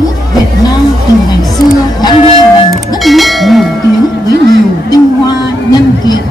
nước Việt Nam từ ngày xưa đã luôn là một đất nước nổi tiếng với nhiều tinh hoa nhân kiệt.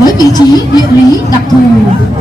Với vị trí địa lý đặc thù,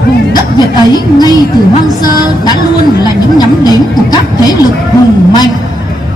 vùng đất Việt ấy ngay từ hoang sơ đã luôn là những nhắm đến của các thế lực hùng mạnh.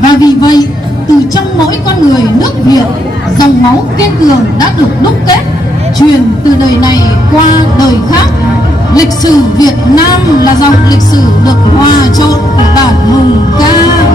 Và vì vậy, từ trong mỗi con người nước Việt, dòng máu kiên cường đã được đúc kết, truyền từ đời này qua đời khác. Lịch sử Việt Nam là dòng lịch sử được hòa trộn bản hùng ca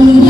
You.